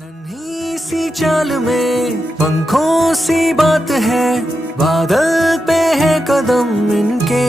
नन्ही सी चाल में पंखों सी बात है, बादल पे है कदम इनके।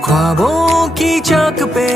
ख्वाबों की चाक पे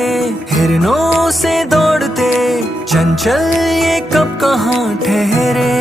हिरनों से दौड़ते, चंचल ये कब कहाँ ठहरे।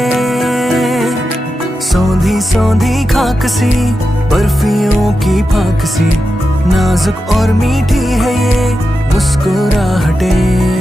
सौंधी सौंधी खाक सी बर्फियों की फाक सी नाजुक और मीठी है ये मुस्कुराहटें।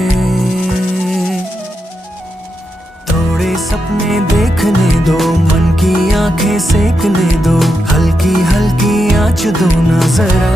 सपने देखने दो मन की आंखें सेकने दो हल्की हल्की आँच दो ना जरा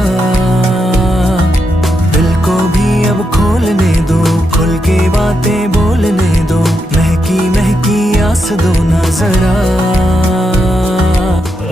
दिल को भी अब खोलने दो खुल के बातें बोलने दो महकी महकी आस दो ना जरा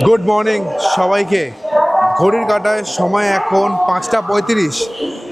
গুড মর্নিং সবাইকে ঘড়ির কাটায় সময় এখন পাঁচটা পঁয়ত্রিশ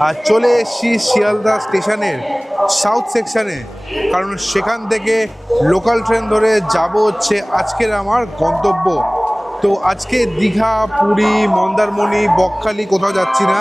আর চলে এসেছি শিয়ালদা স্টেশনের সাউথ সেকশনে কারণ সেখান থেকে লোকাল ট্রেন ধরে যাব হচ্ছে আজকের আমার গন্তব্য। তো আজকে দীঘা, পুরী, মন্দারমণি, বকখালি কোথাও যাচ্ছি না।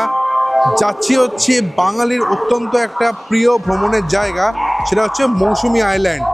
যাচ্ছি হচ্ছে বাঙালির অত্যন্ত একটা প্রিয় ভ্রমণের জায়গা, সেটা হচ্ছে মৌসুমি আইল্যান্ড।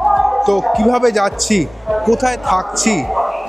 তো কীভাবে যাচ্ছি, কোথায় থাকছি,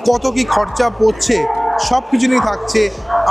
কত কি খরচা পড়ছে সব কিছু নিয়ে থাকছে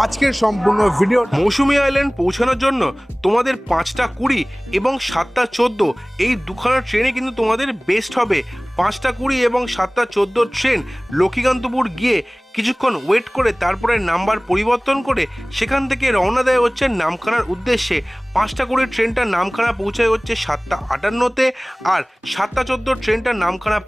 আজকের সম্পূর্ণ ভিডিও মৌসুমি আইল্যান্ড পৌঁছানোর জন্য তোমাদের পাঁচটা কুড়ি এবং সাতটা চোদ্দ, এই দুখানা ট্রেনে কিন্তু তোমাদের বেস্ট হবে। পাঁচটা কুড়ি এবং সাতটা চোদ্দোর ট্রেন লক্ষ্মীকান্তপুর গিয়ে কিছুক্ষণ ওয়েট করে তারপরে নাম্বার পরিবর্তন করে সেখান থেকে রওনা দেয় হচ্ছে নামখানার উদ্দেশ্যে। পাঁচটা করে ট্রেনটা নামখানা পৌঁছায় হচ্ছে সাতটা আটান্নতে আর সাতটা চোদ্দ ট্রেনটা নামখানা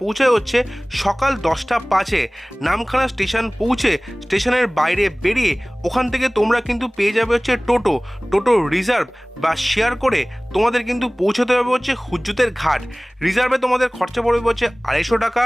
পৌঁছায় হচ্ছে সকাল দশটা পাঁচে। নামখানা স্টেশন পৌঁছে স্টেশনের বাইরে বেরিয়ে ওখান থেকে তোমরা কিন্তু পেয়ে যাবে হচ্ছে টোটো। টোটো রিজার্ভ বা শেয়ার করে তোমাদের কিন্তু পৌঁছতে হবে হচ্ছে হুজ্জুতের ঘাট। রিজার্ভে তোমাদের খরচা পড়বে হচ্ছে আড়াইশো টাকা,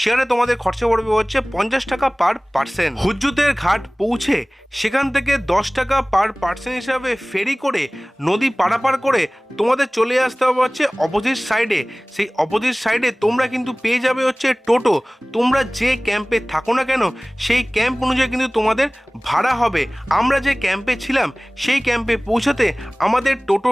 শেয়ারে তোমাদের খরচা পড়বে হচ্ছে পঞ্চাশ টাকা পার পার পার্সেন্ট। হুজ্জুতের ঘাট পৌঁছে সেখান থেকে দশ টাকা পার পার্সেন্ট হিসাবে ফেরি করে নদী পারাপার করে তোমাদের চলে আসতে হবে হচ্ছে অপোজিট সাইডে সেই অপোজিট সাইডে তোমরা কিন্তু পেয়ে যাবে হচ্ছে টোটো। তোমরা যে ক্যাম্পে থাকো না কেন, সেই ক্যাম্প অনুযায়ী কিন্তু তোমাদের ভাড়া হবে। আমরা যে ক্যাম্পে ছিলাম, সেই ক্যাম্পে পৌঁছাতে আমাদের টোটো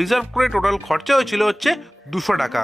রিজার্ভ করে টোটাল খরচা হয়েছিল হচ্ছে দুশো টাকা।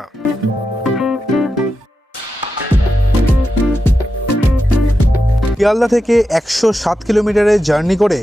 শিয়ালদা থেকে একশো সাত কিলোমিটারের জার্নি করে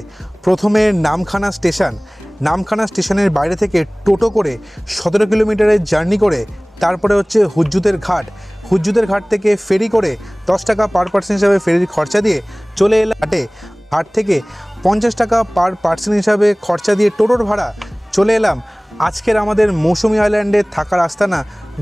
প্রথমে নামখানা স্টেশন। নামখানা স্টেশনের বাইরে থেকে টোটো করে সতেরো কিলোমিটারের জার্নি করে তারপরে হচ্ছে হুজ্জুতের ঘাট। হুজ্জুতের ঘাট থেকে ফেরি করে দশ টাকা পার পার্সেন্ট হিসাবে ফেরির খরচা দিয়ে চলে এলাম ঘাটে। ঘাট থেকে পঞ্চাশ টাকা পার পার্সেন্ট হিসাবে খরচা দিয়ে টোটোর ভাড়া চলে এলাম আজকের আমাদের মৌসুমি আইল্যান্ডে থাকার আস্তানা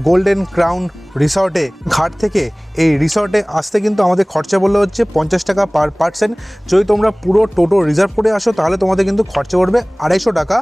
গোল্ডেন ক্রাউন রিসর্টে, ঘাট থেকে এই রিসর্টে আসতে কিন্তু আমাদের খরচা বললে হচ্ছে পঞ্চাশ টাকা পার পার্সেন্ট যদি তোমরা পুরো টোটো রিজার্ভ করে আসো, তাহলে তোমাদের কিন্তু খরচা পড়বে আড়াইশো টাকা।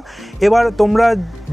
এবার তোমরা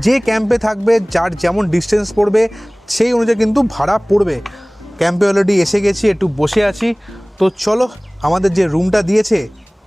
যে ক্যাম্পে থাকবে, যার যেমন ডিস্টেন্স পড়বে, সেই অনুযায়ী কিন্তু ভাড়া পড়বে। ক্যাম্পে অলরেডি এসে গেছি, একটু বসে আছি। তো চলো, আমাদের যে রুমটা দিয়েছে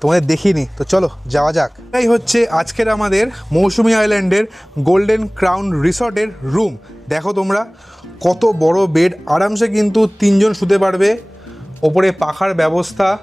তোমাদের দেখিনি, তো চলো যাওয়া যাক। এটাই হচ্ছে আজকের আমাদের মৌসুমি আইল্যান্ডের গোল্ডেন ক্রাউন রিসর্টের রুম। দেখো তোমরা, কত বড় বেড, আরামসে কিন্তু তিনজন শুতে পারবে। ওপরে পাখার ব্যবস্থা,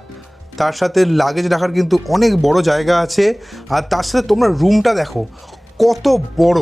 তার সাথে লাগেজ রাখার কিন্তু অনেক বড় জায়গা আছে। আর তার সাথে তোমরা রুমটা দেখো, কত বড়,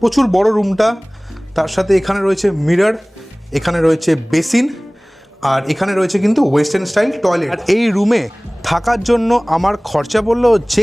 প্রচুর বড় রুমটা। তার সাথে এখানে রয়েছে মিরর এখানে রয়েছে বেসিন আর এখানে রয়েছে কিন্তু ওয়েস্টার্ন স্টাইল টয়লেট। আর এই রুমে থাকার জন্য আমার খরচা পড়ল হচ্ছে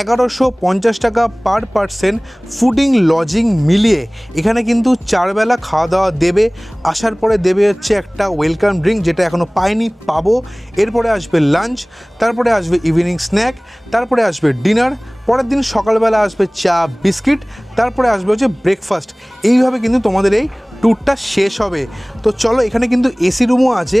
এগারোশো পঞ্চাশ টাকা পার পার্সেন্ট ফুডিং লজিং মিলিয়ে। এখানে কিন্তু চারবেলা খাওয়া দাওয়া দেবে, আসার পরে দেবে হচ্ছে একটা ওয়েলকাম ড্রিঙ্ক যেটা এখনও পাইনি, পাবো। এরপরে আসবে লাঞ্চ, তারপরে আসবে ইভিনিং স্ন্যাক, তারপরে আসবে ডিনার, পরের দিন সকালবেলা আসবে চা, বিস্কিট, তারপরে আসবে হচ্ছে ব্রেকফাস্ট। এইভাবে কিন্তু তোমাদের এই ট্যুরটা শেষ হবে। তো চলো, এখানে কিন্তু এসি রুমও আছে।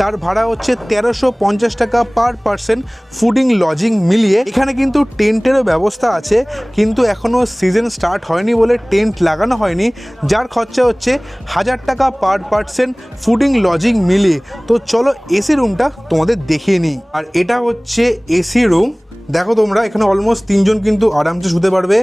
তার ভাড়া হচ্ছে তেরোশো পঞ্চাশ টাকা পার পার্সেন্ট ফুডিং লজিং মিলিয়ে। এখানে কিন্তু টেন্টেরও ব্যবস্থা আছে, কিন্তু এখনও সিজন স্টার্ট হয়নি বলে টেন্ট লাগানো হয়নি। যার খরচা হচ্ছে হাজার টাকা পার পার্সেন্ট ফুডিং লজিং মিলিয়ে। তো চলো এসি রুমটা তোমাদের দেখিয়ে নিই। আর এটা হচ্ছে এসি রুম দেখো তোমরা, এখানে অলমোস্ট তিনজন কিন্তু আরামসে শুতে পারবে।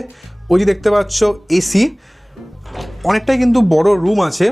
ওই যে দেখতে পাচ্ছ এসি অনেকটাই কিন্তু বড় রুম আছে।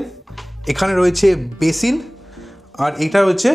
এখানে রয়েছে বেসিন আর এটা হচ্ছে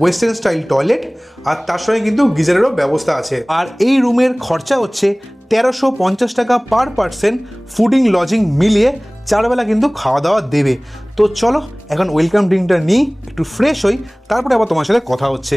ওয়েস্টার্ন স্টাইল টয়লেট আর তার সঙ্গে কিন্তু গিজারেরও ব্যবস্থা আছে। আর এই রুমের খরচা হচ্ছে তেরোশো পঞ্চাশ টাকা পার পার্সেন্ট ফুডিং লজিং মিলিয়ে চারবেলা কিন্তু খাওয়া দাওয়া দেবে। তো চলো, এখন ওয়েলকাম ড্রিঙ্কটা নিই, একটু ফ্রেশ হই, তারপরে আবার তোমার সাথে কথা হচ্ছে।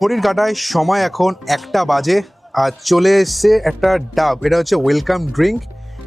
ঘড়ির কাটায় সময় এখন একটা বাজে, আর চলে এসছে একটা ডাব, এটা হচ্ছে ওয়েলকাম ড্রিঙ্ক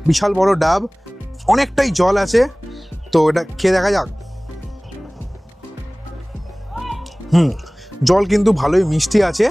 বিশাল বড় ডাব, অনেকটাই জল আছে, তো এটা খেয়ে দেখা যাক। হুম, জল কিন্তু ভালোই মিষ্টি আছে,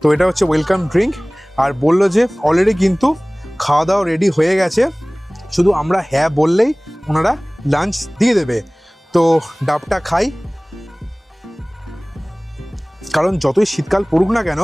তো এটা হচ্ছে ওয়েলকাম ড্রিঙ্ক আর বলল যে অলরেডি কিন্তু খাওয়া দাওয়া রেডি হয়ে গেছে, শুধু আমরা হ্যাঁ বললেই ওনারা লাঞ্চ দিয়ে দেবে। তো ডাবটা খাই। কারণ যতই শীতকাল পড়ুক না কেন,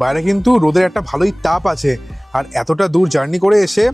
বাইরে কিন্তু রোদের একটা ভালোই তাপ আছে, আর এতটা দূর জার্নি করে এসে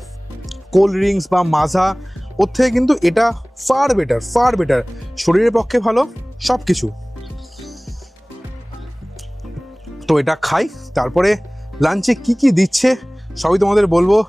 কোল্ড ড্রিঙ্কস বা মাজা ওর থেকে কিন্তু এটা ফার বেটার ফার বেটার শরীরের পক্ষে ভালো সব কিছু তো এটা খাই তারপরে লাঞ্চে কি কি দিচ্ছে সবই তোমাদের বলব।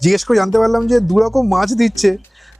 জিজ্ঞেস করে জানতে পারলাম যে দু রকম মাছ দিচ্ছে।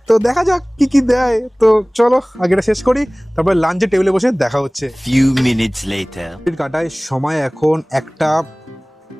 তো দেখা যাক কি কি দেয়। তো চলো আগেটা শেষ করি তারপরে লাঞ্চে টেবিলে বসে দেখা হচ্ছে। কাটায় সময় এখন একটা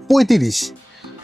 পঁয়ত্রিশ।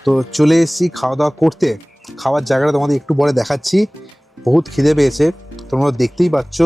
তো চলে এসেছি খাওয়া দাওয়া করতে। খাওয়ার জায়গাটা তোমাদের একটু পরে দেখাচ্ছি। বহুত খিদে পেয়েছে। তোমরা দেখতেই পাচ্ছ,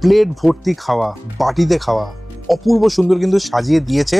প্লেট ভর্তি খাওয়া, বাটিতে খাওয়া, অপূর্ব সুন্দর কিন্তু সাজিয়ে দিয়েছে।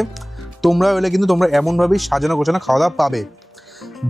তোমরা এলে কিন্তু তোমরা এমনভাবেই সাজানো গোছানো খাওয়া দাওয়া পাবে।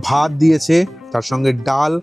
ভাত দিয়েছে, তার সঙ্গে ডাল,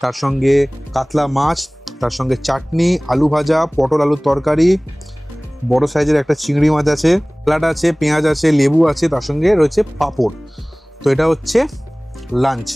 তার সঙ্গে কাতলা মাছ, তার সঙ্গে চাটনি, আলু ভাজা, পটল আলুর তরকারি, বড় সাইজের একটা চিংড়ি মাছ আছে, স্যালাড আছে, পেঁয়াজ আছে, লেবু আছে, তার সঙ্গে রয়েছে পাঁপড়। তো এটা হচ্ছে লাঞ্চ।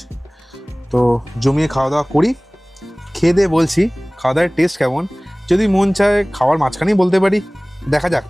তো জমিয়ে খাওয়া দাওয়া করি। খেয়ে দিয়ে বলছি খাওয়া দাওয়ার টেস্ট কেমন? যদি মন চায় খাওয়ার মাঝখানেই বলতে পারি। দেখা যাক।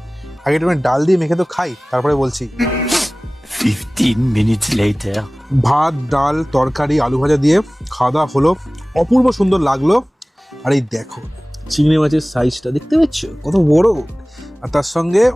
আগে একটু ডাল দিয়ে মেখে তো খাই তারপরে বলছি। 15 minutes later. ভাত ডাল তরকারি আলু ভাজা দিয়ে খাওয়া দাওয়া হলো। অপূর্ব সুন্দর লাগল। আর এই দেখো চিংড়ি মাছের সাইজটা দেখতে পাচ্ছ? কত বড়। আর তার সঙ্গে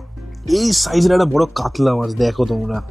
এই সাইজের একটা বড় কাতলা মাছ দেখো তোমরা।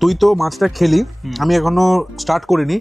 তুই তো মাছটা খেলি। আমি এখনও স্টার্ট করিনি।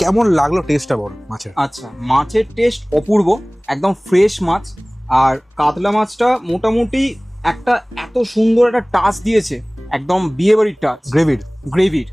কেমন লাগল টেস্টটা বল মাছের? আচ্ছা মাছের টেস্ট অপূর্ব একদম ফ্রেশ মাছ। আর কাতলা মাছটা মোটামুটি একটা এত সুন্দর একটা টাচ দিয়েছে একদম বিয়ে বাড়ির টাচ গ্রেভির গ্রেভির।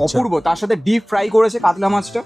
অপূর্ব তার সাথে ডিপ ফ্রাই করেছে কাতলা মাছটা।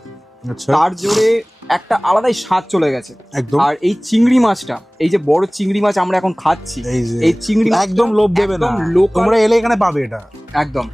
আচ্ছা। তার জোরে একটা আলাদাই স্বাদ চলে গেছে। একদম। আর এই চিংড়ি মাছটা এই যে বড় চিংড়ি মাছ আমরা এখন খাচ্ছি এই চিংড়ি একদম লোভ দেবে না। তোমরা এলে এখানে পাবে এটা। একদম।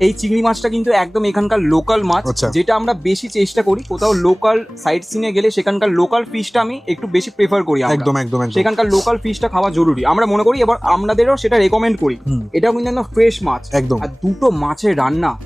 এই চিংড়ি মাছটা কিন্তু একদম এখানকার লোকাল মাছ আচ্ছা। যেটা আমরা বেশি চেষ্টা করি কোথাও লোকাল সাইড সিনে গেলে সেখানকার লোকাল ফিশটা আমি একটু বেশি প্রেফার করি। একদম একদম সেখানকার লোকাল ফিশটা খাওয়া জরুরি। আমরা মনে করি এবার আমাদেরও সেটা রেকমেন্ড করি। এটাও কিন্তু একদম ফ্রেশ মাছ। একদম। আর দুটো মাছের রান্না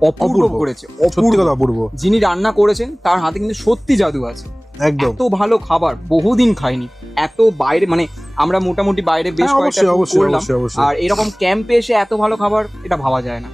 অপূর্ব। করেছে। অপূর্ব। অপূর্ব। যিনি রান্না করেছেন তার হাতে কিন্তু সত্যি জাদু আছে। একদম। এত ভালো খাবার বহুদিন খাইনি। এত বাইরে মানে আমরা মোটামুটি বাইরে বেশ হ্যাঁ, কয়েকটা করলাম। আর এরকম ক্যাম্পে এসে এত ভালো খাবার এটা ভাবা যায় না।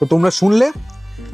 তো তোমরা শুনলে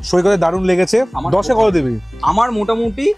সৈকতে দারুণ লেগেছে। আমার দশে কত দেবে? আমার মোটামুটি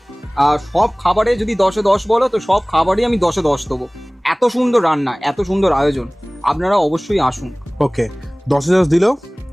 সব খাবারে যদি দশে দশ বলো তো সব খাবারই আমি দশে দশ দেবো। এত সুন্দর রান্না এত সুন্দর আয়োজন। আপনারা অবশ্যই আসুন। ওকে দশে দশ দিল।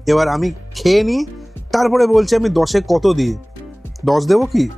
এবার আমি খেয়ে নিই। তারপরে বলছি আমি দশে কত দিই? দশ দেবো কি?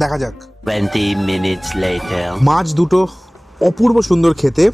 দেখা যাক। 20 minutes later. মাছ দুটো। অপূর্ব সুন্দর খেতে।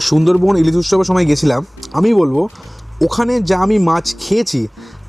সুন্দরবন ইলিশ উৎসবের সময় গেছিলাম। আমি বলব, ওখানে যা আমি মাছ খেয়েছি,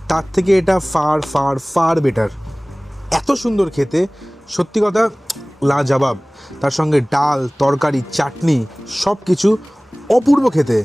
তার থেকে এটা ফার ফার ফার বেটার এত সুন্দর খেতে। সত্যি কথা, লাজবাব। তার সঙ্গে ডাল, তরকারি, চাটনি সব কিছু অপূর্ব খেতে।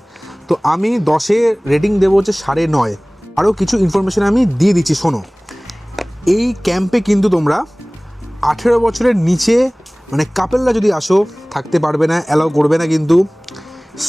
তো আমি দশে রেটিং দেবো হচ্ছে সাড়ে নয়। আরও কিছু ইনফরমেশান আমি দিয়ে দিচ্ছি, শোনো। এই ক্যাম্পে কিন্তু তোমরা আঠেরো বছরের নিচে মানে কাপেলরা যদি আসো, থাকতে পারবে না অ্যালাউ করবে না কিন্তু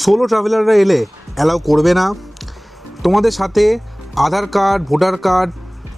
সোলো ট্রাভেলাররা এলে অ্যালাউ করবে না। তোমাদের সাথে আধার কার্ড, ভোটার কার্ড,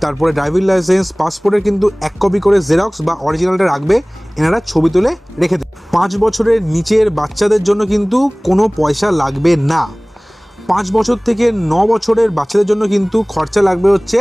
তারপরে ড্রাইভিং লাইসেন্স পাসপোর্টের কিন্তু এক কপি করে জেরক্স বা অরিজিনালটা রাখবে, এনারা ছবি তুলে রেখে দেবে। পাঁচ বছরের নিচের বাচ্চাদের জন্য কিন্তু কোনো পয়সা লাগবে না। পাঁচ বছর থেকে ন বছরের বাচ্চাদের জন্য কিন্তু খরচা লাগবে হচ্ছে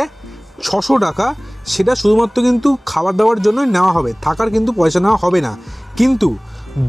ছশো টাকা সেটা শুধুমাত্র কিন্তু খাবার দাবার জন্যই নেওয়া হবে, থাকার কিন্তু পয়সা নেওয়া হবে না। কিন্তু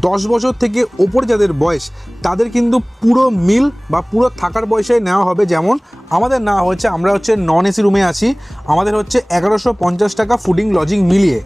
দশ বছর থেকে ওপরে যাদের বয়স, তাদের কিন্তু পুরো মিল বা পুরো থাকার পয়সায় নেওয়া হবে যেমন আমাদের না হচ্ছে আমরা হচ্ছে নন এসি রুমে আছি, আমাদের হচ্ছে এগারোশো পঞ্চাশ টাকা ফুডিং লজিং মিলিয়ে।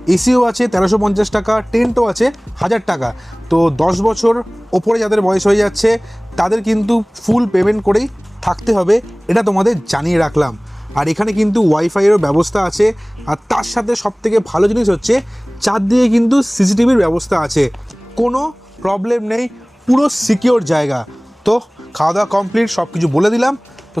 এসিও আছে তেরোশো পঞ্চাশ টাকা টেন্টও আছে হাজার টাকা। তো দশ বছর ওপরে যাদের বয়স হয়ে যাচ্ছে, তাদের কিন্তু ফুল পেমেন্ট করেই থাকতে হবে, এটা তোমাদের জানিয়ে রাখলাম। আর এখানে কিন্তু ওয়াইফাইয়েরও ব্যবস্থা আছে। আর তার সাথে সব থেকে ভালো জিনিস হচ্ছে চারদিকে কিন্তু সিসিটিভির ব্যবস্থা আছে। কোনো প্রবলেম নেই, পুরো সিকিওর জায়গা। তো খাওয়া দাওয়া কমপ্লিট সব কিছু বলে দিলাম। তো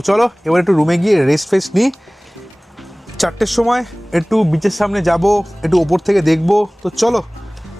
চলো, এবার একটু রুমে গিয়ে রেস্ট ফেস্ট নিই। চারটের সময় একটু বিচের সামনে যাব, একটু ওপর থেকে দেখব। তো চলো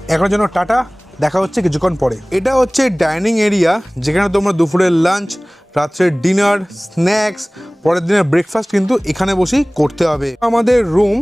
এখনের জন্য টাটা, দেখা হচ্ছে কিছুক্ষণ পরে। এটা হচ্ছে ডাইনিং এরিয়া যেখানে তোমরা দুপুরের লাঞ্চ রাত্রের ডিনার স্ন্যাক্স পরের দিনের ব্রেকফাস্ট কিন্তু এখানে বসেই করতে হবে। আমাদের রুম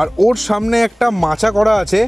আর ওর সামনে একটা মাচা করা আছে,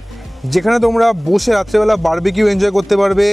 যেখানে তোমরা বসে রাত্রেবেলা বারবিকিউ এনজয় করতে পারবে,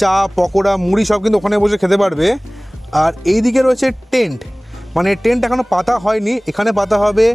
চা, পকোড়া, মুড়ি সব কিন্তু ওখানে বসে খেতে পারবে। আর এইদিকে রয়েছে টেন্ট মানে টেন্ট এখনও পাতা হয়নি, এখানে পাতা হবে,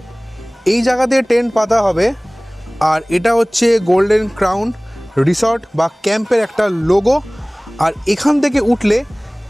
এই জায়গা দিয়ে টেন্ট পাতা হবে। আর এটা হচ্ছে গোল্ডেন ক্রাউন রিসর্ট বা ক্যাম্পের একটা লোগো আর এখান থেকে উঠলে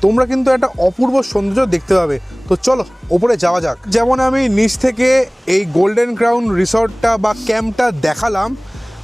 তোমরা কিন্তু একটা অপূর্ব সৌন্দর্য দেখতে পাবে। তো চলো, ওপরে যাওয়া যাক। যেমন আমি নিচ থেকে এই গোল্ডেন ক্রাউন রিসর্টটা বা ক্যাম্পটা দেখালাম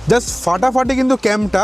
জাস্ট ফাটাফাটি কিন্তু ক্যাম্পটা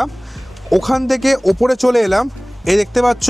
ওখান থেকে ওপরে চলে এলাম। এই দেখতে পাচ্ছ,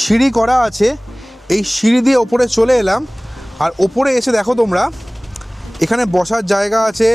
সিঁড়ি করা আছে। এই সিঁড়ি দিয়ে ওপরে চলে এলাম। আর ওপরে এসে দেখো তোমরা, এখানে বসার জায়গা আছে,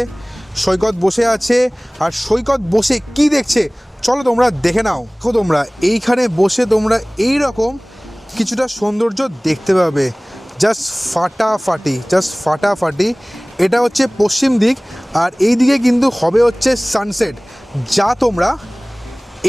সৈকত বসে আছে। আর সৈকত বসে কি দেখছে? চলো তোমরা দেখে নাও। দেখো তোমরা, এইখানে বসে তোমরা এই রকম কিছুটা সৌন্দর্য দেখতে পাবে। জাস্ট ফাটাফাটি জাস্ট ফাটাফাটি। এটা হচ্ছে পশ্চিম দিক আর এই দিকে কিন্তু হবে হচ্ছে সানসেট যা তোমরা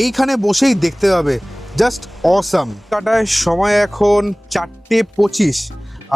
এইখানে বসেই দেখতে পাবে। জাস্ট অসাম কাটায় সময় এখন চারটে পঁচিশ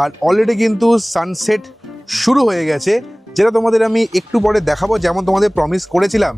আর অলরেডি কিন্তু সানসেট শুরু হয়ে গেছে। যেটা তোমাদের আমি একটু পরে দেখাবো, যেমন তোমাদের প্রমিস করেছিলাম।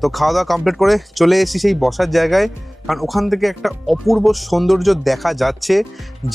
তো খাওয়া দাওয়া কমপ্লিট করে চলে এসেছি সেই বসার জায়গায়। কারণ ওখান থেকে একটা অপূর্ব সৌন্দর্য দেখা যাচ্ছে,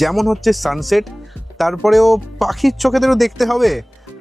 যেমন হচ্ছে সানসেট তারপরেও পাখির চোখেদেরও দেখতে হবে।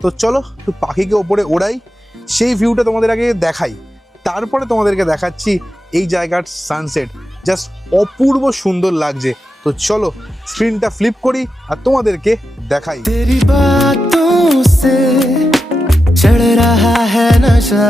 তো চলো তো পাখিকে ওপরে ওড়াই, সেই ভিউটা তোমাদের আগে দেখাই। তারপরে তোমাদেরকে দেখাচ্ছি এই জায়গার সানসেট জাস্ট অপূর্ব সুন্দর লাগছে। তো চলো স্ক্রিনটা ফ্লিপ করি আর তোমাদেরকে দেখাই। তেরি সে চড় রাহা নশা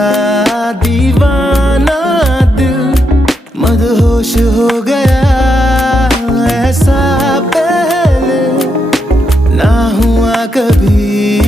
मदहोश हो गया ऐसा पहले ना हुआ कभी।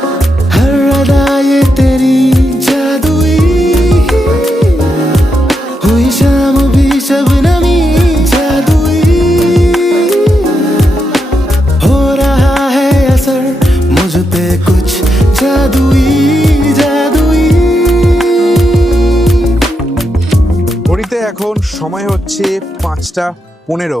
পাঁচটা পনেরো।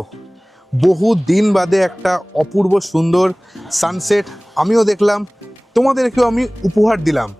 বহু দিন বাদে একটা অপূর্ব সুন্দর সানসেট আমিও দেখলাম। তোমাদেরকেও আমি উপহার দিলাম।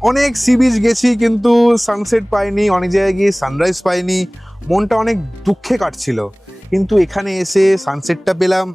অনেক সি বিচ গেছি কিন্তু সানসেট পাইনি, অনেক জায়গায় গিয়ে সানরাইজ পাইনি। মনটা অনেক দুঃখে কাটছিল। কিন্তু এখানে এসে সানসেটটা পেলাম,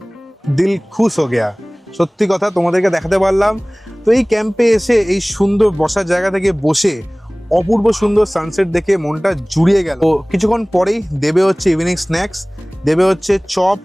দিল খুশ হো গেয়া। সত্যি কথা তোমাদেরকে দেখাতে পারলাম। তো এই ক্যাম্পে এসে এই সুন্দর বসার জায়গা থেকে বসে অপূর্ব সুন্দর সানসেট দেখে মনটা জুড়িয়ে গেল। তো কিছুক্ষণ পরেই দেবে হচ্ছে ইভিনিং স্ন্যাক্স দেবে হচ্ছে চপ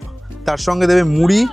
তার সঙ্গে দেবে মুড়ি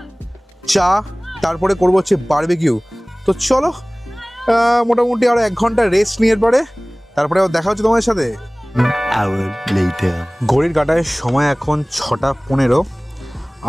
চা তারপরে করব হচ্ছে বারবেকিউ তো চলো মোটামুটি আরও এক ঘণ্টা রেস্ট নিয়ে পরে তারপরে দেখা হচ্ছে তোমাদের সাথে। ঘড়ির কাটায় সময় এখন ছটা পনেরো।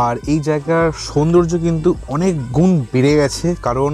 আর এই জায়গার সৌন্দর্য কিন্তু অনেক গুণ বেড়ে গেছে, কারণ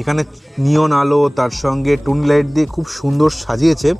এখানে নিয়ন আলো, তার সঙ্গে টুনি লাইট দিয়ে খুব সুন্দর সাজিয়েছে।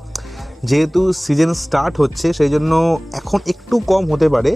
যেহেতু সিজন স্টার্ট হচ্ছে, সেই জন্য এখন একটু কম হতে পারে।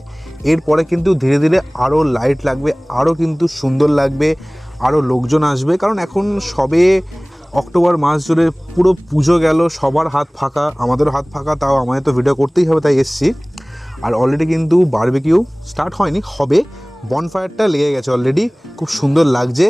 এরপরে কিন্তু ধীরে ধীরে আরও লাইট লাগবে আরও কিন্তু সুন্দর লাগবে আরও লোকজন আসবে। কারণ এখন সবে অক্টোবর মাস জুড়ে পুরো পুজো গেল, সবার হাত ফাঁকা, আমাদেরও হাত ফাঁকা, তাও আমাদের তো ভিডিও করতেই হবে, তাই এসছি। আর অলরেডি কিন্তু বারবিকিউ স্টার্ট হয়নি, হবে। বনফায়ারটা লেগে গেছে অলরেডি খুব সুন্দর লাগছে।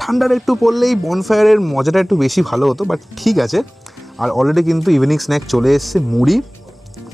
ঠান্ডার একটু পড়লেই বনফায়ারের মজাটা একটু বেশি ভালো হতো বাট ঠিক আছে। আর অলরেডি কিন্তু ইভিনিং স্ন্যাক চলে এসছে, মুড়ি,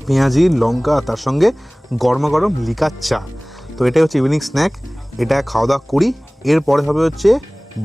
পেঁয়াজি, লঙ্কা তার সঙ্গে গরমা গরম লিকার চা। তো এটাই হচ্ছে ইভিনিং স্ন্যাক এটা খাওয়া দাওয়া করি। এরপরে হবে হচ্ছে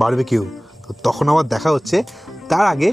বারবেকিউ তো তখন আবার দেখা হচ্ছে। তার আগে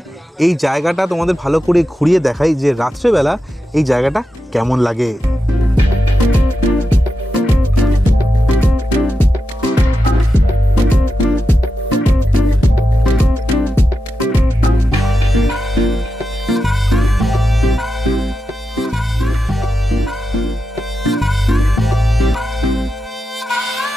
এই জায়গাটা তোমাদের ভালো করে ঘুরিয়ে দেখাই যে রাত্রেবেলা এই জায়গাটা কেমন লাগে।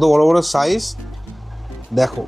কত বড় বড় সাইজ দেখো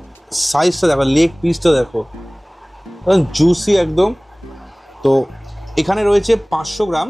সাইজটা দেখো লেগ পিসটা দেখো। জুসি একদম। তো এখানে রয়েছে পাঁচশো গ্রাম।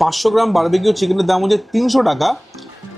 পাঁচশো গ্রাম বারবিকিউ চিকেনের দাম হচ্ছে তিনশো টাকা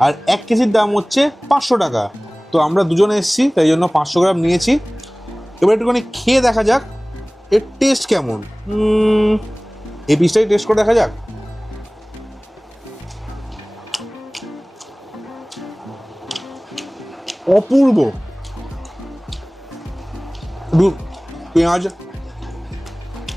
আর এক কেজির দাম হচ্ছে পাঁচশো টাকা। তো আমরা দুজনে এসেছি, তাই জন্য পাঁচশো গ্রাম নিয়েছি। এবার একটুখানি খেয়ে দেখা যাক, এর টেস্ট কেমন? এই পিসটাই টেস্ট করে দেখা যাক। অপূর্ব। একটু পেঁয়াজ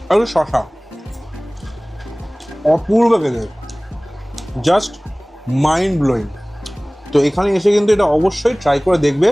আর একটু শশা অপূর্ব খেতে। জাস্ট মাইন্ড ব্লোয়িং তো এখানে এসে কিন্তু এটা অবশ্যই ট্রাই করে দেখবে।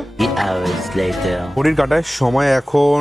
ঘড়ির কাটায় সময় এখন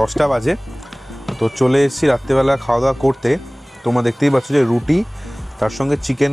দশটা বাজে। তো চলে এসেছি রাত্রেবেলা খাওয়া দাওয়া করতে। তোমরা দেখতেই পাচ্ছ যে রুটি তার সঙ্গে চিকেন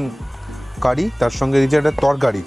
কারি তার সঙ্গে দিচ্ছে একটা তরকারি।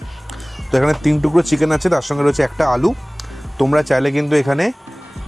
তো এখানে তিন টুকরো চিকেন আছে, তার সঙ্গে রয়েছে একটা আলু। তোমরা চাইলে কিন্তু এখানে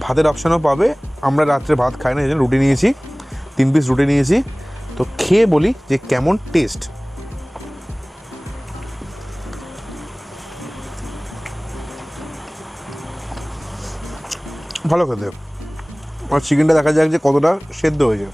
ভাতের অপশানও পাবে। আমরা রাত্রে ভাত খাই না, এই রুটি নিয়েছি। তিন পিস রুটি নিয়েছি। তো খেয়ে বলি যে কেমন টেস্ট ভালো খেতে। আর চিকেনটা দেখা যাক যে কতটা সেদ্ধ হয়েছে।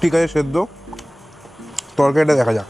ঠিক আছে, সেদ্ধ। তরকারিটা দেখা যাক।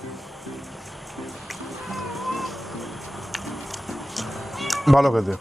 ভালো খেতে।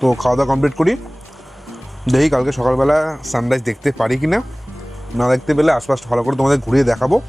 তো খাওয়া দাওয়া কমপ্লিট করি। দেখি কালকে সকালবেলা সানরাইজ দেখতে পারি কি না না দেখতে পেলে আশপাশটা ভালো করে তোমাদের ঘুরিয়ে দেখাবো।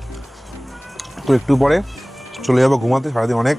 তো একটু পরে চলে যাব ঘুমাতে সারাদিন অনেক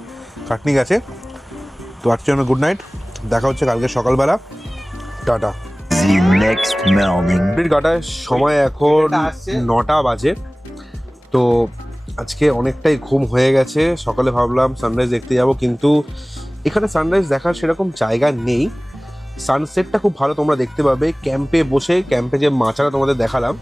খাটনি গেছে। তো আজকে জন্য গুড নাইট দেখা হচ্ছে কালকে সকালবেলা। টাটা। Morning. সময় এখন নটা বাজে। তো আজকে অনেকটাই ঘুম হয়ে গেছে। সকালে ভাবলাম সানরাইজ দেখতে যাব, কিন্তু এখানে সানরাইজ দেখার সেরকম জায়গা নেই। সানসেটটা খুব ভালো তোমরা দেখতে পাবে। ক্যাম্পে বসে ক্যাম্পে যে মাচাটা তোমাদের দেখালাম,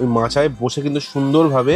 ওই মাচায় বসে কিন্তু সুন্দরভাবে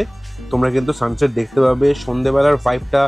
তোমরা কিন্তু সানসেট দেখতে পাবে। সন্ধেবেলার ভাইবটা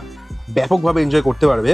ব্যাপকভাবে এনজয় করতে পারবে।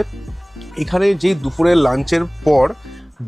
এখানে যে দুপুরের লাঞ্চের পর,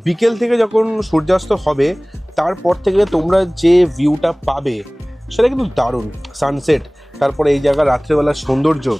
বিকেল থেকে যখন সূর্যাস্ত হবে, তারপর থেকে তোমরা যে ভিউটা পাবে সেটা কিন্তু দারুণ সানসেট তারপরে এই জায়গা রাত্রেবেলার সৌন্দর্য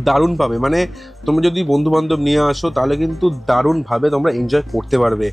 দারুণ পাবে। মানে তোমরা যদি বন্ধু বান্ধব নিয়ে আসো, তাহলে কিন্তু দারুণভাবে তোমরা এনজয় করতে পারবে।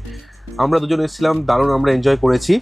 আমরা দুজন এসেছিলাম, দারুণ আমরা এনজয় করেছি।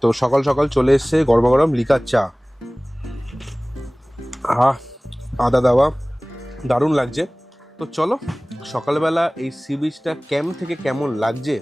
তো সকাল সকাল চলে এসছে গরমা গরম লিকার চা। আহ, আদা দেওয়া, দারুণ লাগছে। তো চলো, সকালবেলা এই সি বিচটা ক্যাম্প থেকে কেমন লাগছে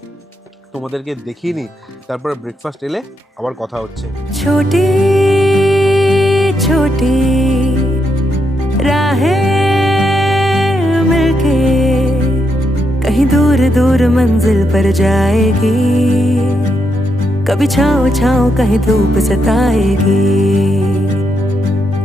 তোমাদেরকে দেখিয়ে নিই। তারপরে ব্রেকফাস্ট এলে আবার কথা হচ্ছে। छोटी छोटी राहें मिलके कहीं दूर दूर मंजिल पर जाएगी। कभी छाओ छाओ कहीं धूप सताएगी।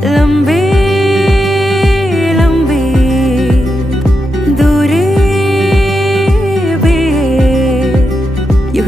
लंबी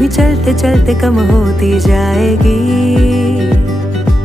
चलते चलते कम होती जाएगी।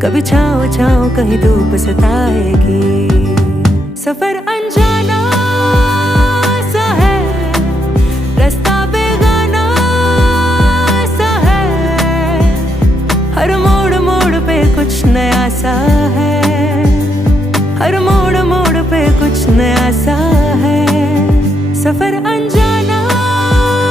कभी छाओ छाओ कहीं धूप सताएगी।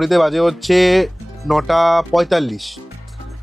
ঘড়িতে বাজে হচ্ছে নটা পঁয়তাল্লিশ।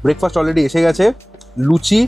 ব্রেকফাস্ট অলরেডি এসে গেছে, লুচি,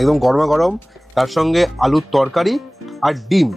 একদম গরমা গরম তার সঙ্গে আলুর তরকারি আর ডিম।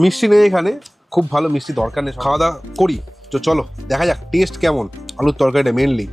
মিষ্টি নেই এখানে, খুব ভালো মিষ্টি দরকার নেই, খাওয়া দাওয়া করি। তো চলো, দেখা যাক টেস্ট কেমন, আলুর তরকারিটা মেনলি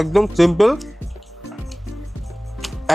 একদম সিম্পল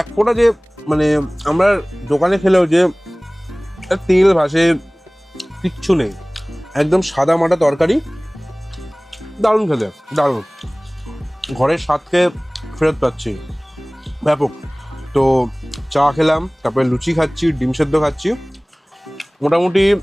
এক ফোঁটা যে মানে আমরা দোকানে খেলেও যে, তেল ভাসে কিচ্ছু নেই। একদম সাদা মাটা তরকারি। দারুণ খেতে, দারুণ। ঘরের স্বাদকে ফেরত পাচ্ছি। ব্যাপক। তো চা খেলাম, তারপরে লুচি খাচ্ছি, ডিম সেদ্ধ খাচ্ছি। মোটামুটি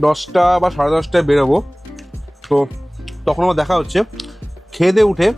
দশটা বা সাড়ে দশটায় বেরোবো। তো তখন আমার দেখা হচ্ছে। খেয়ে দিয়ে উঠে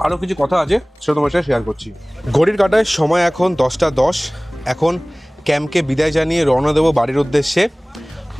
আরও কিছু কথা আছে, সেটা তোমার সাথে শেয়ার করছি। ঘড়ির কাটায় সময় এখন দশটা দশ। এখন ক্যাম্পকে বিদায় জানিয়ে রওনা দেবো বাড়ির উদ্দেশ্যে।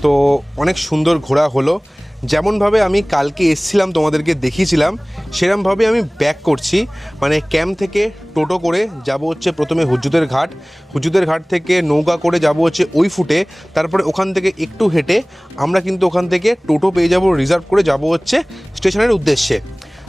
তো অনেক সুন্দর ঘোরা হলো। যেমনভাবে আমি কালকে এসছিলাম, তোমাদেরকে দেখিয়েছিলাম, সেরমভাবে আমি ব্যাক করছি। মানে ক্যাম্প থেকে টোটো করে যাব হচ্ছে প্রথমে হুজুদের ঘাট। হুজুদের ঘাট থেকে নৌকা করে যাব হচ্ছে ওই ফুটে, তারপরে ওখান থেকে একটু হেঁটে আমরা কিন্তু ওখান থেকে টোটো পেয়ে যাব রিজার্ভ করে যাব হচ্ছে স্টেশনের উদ্দেশ্যে।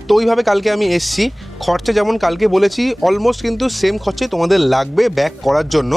তো ওইভাবে কালকে আমি এসছি। খরচা যেমন কালকে বলেছি অলমোস্ট কিন্তু সেম খরচাই তোমাদের লাগবে ব্যাক করার জন্য।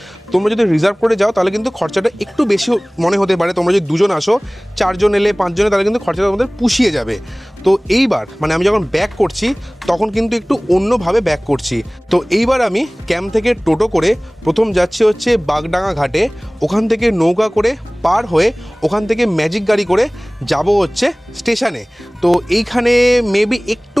তোমরা যদি রিজার্ভ করে যাও, তাহলে কিন্তু খরচাটা একটু বেশি মনে হতে পারে। তোমরা যদি দুজন আসো, চারজন এলে পাঁচজনে, তাহলে কিন্তু খরচাটা তোমাদের পুষিয়ে যাবে। তো এইবার মানে আমি যখন ব্যাক করছি, তখন কিন্তু একটু অন্যভাবে ব্যাক করছি। তো এইবার আমি ক্যাম্প থেকে টোটো করে প্রথম যাচ্ছি হচ্ছে বাগডাঙ্গা ঘাটে। ওখান থেকে নৌকা করে পার হয়ে ওখান থেকে ম্যাজিক গাড়ি করে যাব হচ্ছে স্টেশনে। তো এইখানে মেবি একটু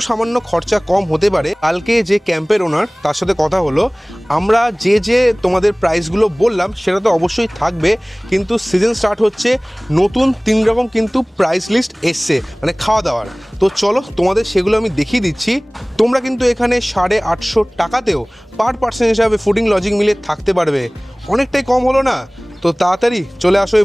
সামান্য খরচা কম হতে পারে। কালকে যে ক্যাম্পের ওনার, তার সাথে কথা হলো। আমরা যে যে তোমাদের প্রাইসগুলো বললাম, সেটা তো অবশ্যই থাকবে। কিন্তু সিজন স্টার্ট হচ্ছে, নতুন তিন রকম কিন্তু প্রাইস লিস্ট এসছে মানে খাওয়া দাওয়ার। তো চলো, তোমাদের সেগুলো আমি দেখিয়ে দিচ্ছি। তোমরা কিন্তু এখানে সাড়ে আটশো টাকাতেও পার পার্সন হিসাবে ফুডিং লজিং মিলে থাকতে পারবে। অনেকটাই কম হলো না? তো তাড়াতাড়ি চলে আসো এই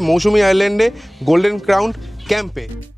মৌসুমি আইল্যান্ডে গোল্ডেন ক্রাউন ক্যাম্পে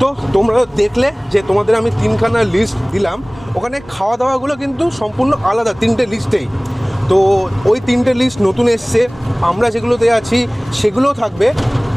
তো তোমরা দেখলে যে তোমাদের আমি তিনখানা লিস্ট দিলাম। ওখানে খাওয়া দাওয়াগুলো কিন্তু সম্পূর্ণ আলাদা, তিনটে লিস্টেই তো ওই তিনটে লিস্ট নতুন এসছে, আমরা যেগুলোতে আছি সেগুলোও থাকবে।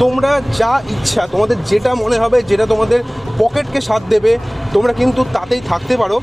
তোমরা যা ইচ্ছা, তোমাদের যেটা মনে হবে, যেটা তোমাদের পকেটকে সাথ দেবে, তোমরা কিন্তু তাতেই থাকতে পারো।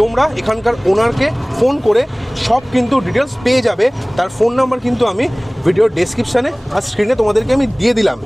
তোমরা এখানকার ওনারকে ফোন করে সব কিন্তু ডিটেলস পেয়ে যাবে। তার ফোন নাম্বার কিন্তু আমি ভিডিও ডেসক্রিপশানে আর স্ক্রিনে তোমাদেরকে আমি দিয়ে দিলাম।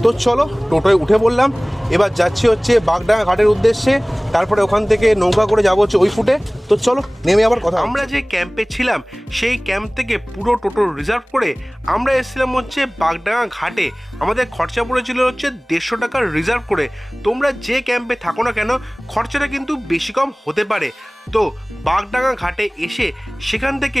তো চলো টোটোয় উঠে বললাম এবার যাচ্ছি হচ্ছে বাগডাঙ্গা ঘাটের উদ্দেশ্যে তারপরে ওখান থেকে নৌকা করে যাব হচ্ছে ওই ফুটে। তো চলো নেমে আবার কথা আমরা যে ক্যাম্পে ছিলাম সেই ক্যাম্প থেকে পুরো টোটো রিজার্ভ করে আমরা এসেছিলাম হচ্ছে বাগডাঙ্গা ঘাটে। আমাদের খরচা পড়েছিল হচ্ছে দেড়শো টাকার রিজার্ভ করে। তোমরা যে ক্যাম্পে থাকো না কেন খরচাটা কিন্তু বেশি কম হতে পারে। তো বাগডাঙ্গা ঘাটে এসে সেখান থেকে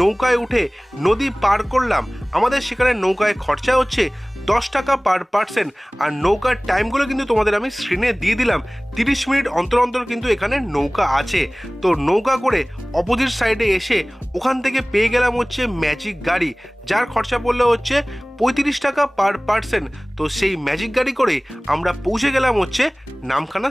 নৌকায় উঠে নদী পার করলাম। আমাদের সেখানে নৌকায় খরচা হচ্ছে দশ টাকা পার পার্সেন্ট আর নৌকার টাইমগুলো কিন্তু তোমাদের আমি স্ক্রিনে দিয়ে দিলাম। তিরিশ মিনিট অন্তর অন্তর কিন্তু এখানে নৌকা আছে। তো নৌকা করে অপোজিট সাইডে এসে ওখান থেকে পেয়ে গেলাম হচ্ছে ম্যাজিক গাড়ি। যার খরচা পড়ল হচ্ছে পঁয়ত্রিশ টাকা পার পার্সেন্ট তো সেই ম্যাজিক গাড়ি করে আমরা পৌঁছে গেলাম হচ্ছে নামখানা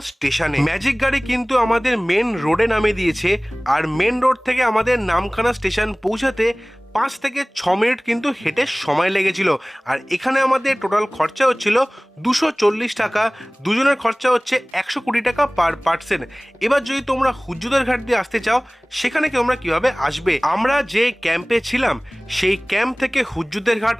স্টেশনে ম্যাজিক গাড়ি কিন্তু আমাদের মেন রোডে নামে দিয়েছে। আর মেন রোড থেকে আমাদের নামখানা স্টেশন পৌঁছাতে পাঁচ থেকে ছ মিনিট কিন্তু হেঁটে সময় লেগেছিল। আর এখানে আমাদের টোটাল খরচা হচ্ছিল দুশো চল্লিশ টাকা। দুজনের খরচা হচ্ছে একশো কুড়ি টাকা পার পার্সেন্ট এবার যদি তোমরা হুজ্জুদের ঘাট দিয়ে আসতে চাও, সেখানে তোমরা কীভাবে আসবে? আমরা যে ক্যাম্পে ছিলাম, সেই ক্যাম্প থেকে হুজ্জুদের ঘাট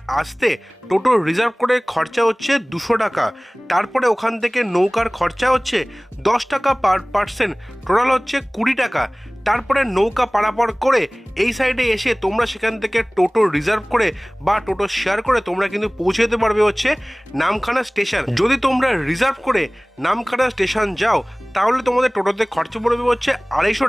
আসতে টোটো রিজার্ভ করে খরচা হচ্ছে দুশো টাকা। তারপরে ওখান থেকে নৌকার খরচা হচ্ছে দশ টাকা পার পার্সেন্ট টোটাল হচ্ছে কুড়ি টাকা। তারপরে নৌকা পারাপার করে এই সাইডে এসে তোমরা সেখান থেকে টোটো রিজার্ভ করে বা টোটো শেয়ার করে তোমরা কিন্তু পৌঁছে যেতে পারবে হচ্ছে নামখানা স্টেশন যদি তোমরা রিজার্ভ করে নামখানা স্টেশন যাও, তাহলে তোমাদের টোটোতে খরচা পড়বে হচ্ছে আড়াইশো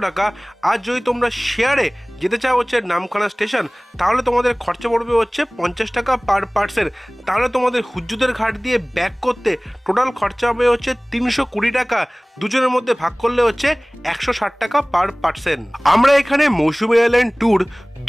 টাকা। আর যদি তোমরা শেয়ারে যেতে চাও হচ্ছে নামখানা স্টেশন, তাহলে তোমাদের খরচা পড়বে হচ্ছে পঞ্চাশ টাকা পার পার্সেন্ট তাহলে তোমাদের হুজ্জুদের ঘাট দিয়ে ব্যাক করতে টোটাল খরচা হবে হচ্ছে তিনশো কুড়ি টাকা। দুজনের মধ্যে ভাগ করলে হচ্ছে একশো ষাট টাকা পার পার্সেন্ট আমরা এখানে মৌসুমী আইল্যান্ড ট্যুর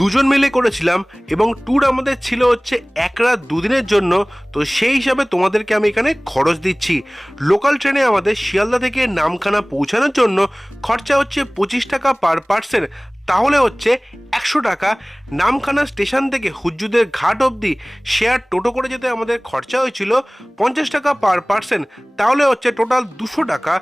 দুজন মিলে করেছিলাম এবং ট্যুর আমাদের ছিল হচ্ছে এক রাত দুদিনের জন্য। তো সেই হিসাবে তোমাদেরকে আমি এখানে খরচ দিচ্ছি। লোকাল ট্রেনে আমাদের শিয়ালদা থেকে নামখানা পৌঁছানোর জন্য খরচা হচ্ছে পঁচিশ টাকা পার পার্সেন তাহলে হচ্ছে একশো টাকা। নামখানা স্টেশন থেকে হুজ্জুদের ঘাট অবধি শেয়ার টোটো করে যেতে আমাদের খরচা হয়েছিল পঞ্চাশ টাকা পার পার্সেন তাহলে হচ্ছে টোটাল দুশো টাকা।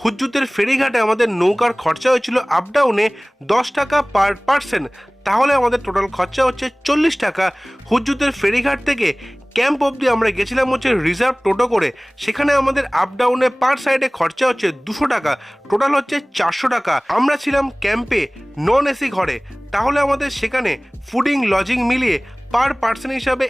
হুজ্জুদের ফেরিঘাটে আমাদের নৌকার খরচা হয়েছিল আপ ডাউনে দশ টাকা পার পার্সেন তাহলে আমাদের টোটাল খরচা হচ্ছে চল্লিশ টাকা। হুজ্জুদের ফেরিঘাট থেকে ক্যাম্প অবধি আমরা গেছিলাম হচ্ছে রিজার্ভ টোটো করে। সেখানে আমাদের আপ ডাউনে পার সাইডে খরচা হচ্ছে দুশো টাকা। টোটাল হচ্ছে চারশো টাকা। আমরা ছিলাম ক্যাম্পে নন এসি ঘরে। তাহলে আমাদের সেখানে ফুডিং লজিং মিলিয়ে পার পার্সন হিসাবে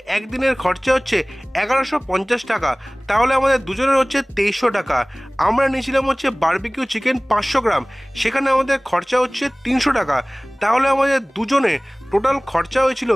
একদিনের খরচা হচ্ছে এগারোশো পঞ্চাশ টাকা। তাহলে আমাদের দুজনের হচ্ছে তেইশশো টাকা। আমরা নিয়েছিলাম হচ্ছে বারবিকিউ চিকেন পাঁচশো গ্রাম। সেখানে আমাদের খরচা হচ্ছে তিনশো টাকা। তাহলে আমাদের দুজনে টোটাল খরচা হয়েছিল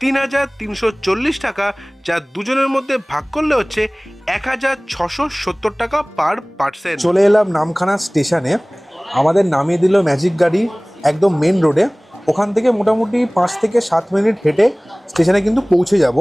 তিন হাজার তিনশো চল্লিশ টাকা, যা দুজনের মধ্যে ভাগ করলে হচ্ছে এক হাজার ছশো সত্তর টাকা পার পার্সেন চলে এলাম নামখানা স্টেশনে। আমাদের নামিয়ে দিল ম্যাজিক গাড়ি একদম মেন রোডে ওখান থেকে মোটামুটি পাঁচ থেকে সাত মিনিট হেঁটে স্টেশনে কিন্তু পৌঁছে যাব।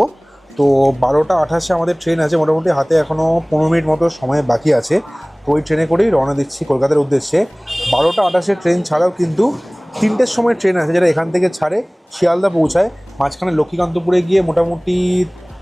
তো বারোটা আঠাশে আমাদের ট্রেন আছে, মোটামুটি হাতে এখনও পনেরো মিনিট মতো সময় বাকি আছে। তো ওই ট্রেনে করেই রওনা দিচ্ছি কলকাতার উদ্দেশ্যে। বারোটা আঠাশে ট্রেন ছাড়াও কিন্তু তিনটের সময় ট্রেন আছে যেটা এখান থেকে ছাড়ে শিয়ালদা পৌঁছায়। মাঝখানে লক্ষ্মীকান্তপুরে গিয়ে মোটামুটি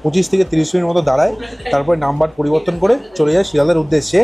পঁচিশ থেকে তিরিশ মিনিট মতো দাঁড়ায়, তারপরে নাম্বার পরিবর্তন করে চলে যায় শিয়ালদার উদ্দেশ্যে।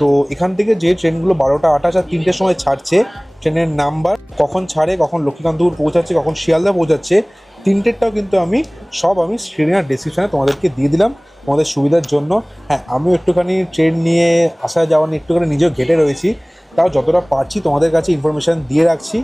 তো এখান থেকে যে ট্রেনগুলো বারোটা আঠাশ আর তিনটের সময় ছাড়ছে, ট্রেনের নাম্বার কখন ছাড়ে, কখন লক্ষ্মীকান্তপুর পৌঁছাচ্ছে, কখন শিয়ালদা পৌঁছাচ্ছে তিনটেরটাও কিন্তু আমি, সব আমি স্ক্রিনে আর ডিসক্রিপশানে তোমাদেরকে দিয়ে দিলাম, তোমাদের সুবিধার জন্য। হ্যাঁ আমিও একটুখানি ট্রেন নিয়ে, আসা যাওয়া নিয়ে একটুখানি নিজেও ঘেটে রয়েছি। তাও যতটা পারছি তোমাদের কাছে ইনফরমেশান দিয়ে রাখছি।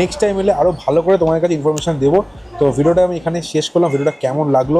নেক্সট টাইম এলে আরও ভালো করে তোমাদের কাছে ইনফরমেশান দেবো। তো ভিডিওটা আমি এখানে শেষ করলাম। ভিডিওটা কেমন লাগল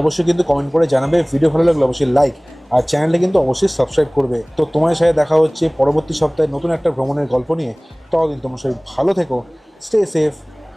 অবশ্যই কিন্তু কমেন্ট করে জানাবে। ভিডিও ভালো লাগলে অবশ্যই লাইক আর চ্যানেলটা কিন্তু অবশ্যই সাবস্ক্রাইব করবে। তো তোমার সাথে দেখা হচ্ছে পরবর্তী সপ্তাহে নতুন একটা ভ্রমণের গল্প নিয়ে। ততদিন তোমার সবাই ভালো থেকো stay safe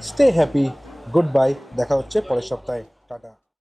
stay happy goodbye দেখা হচ্ছে পরের সপ্তাহে। টাটা।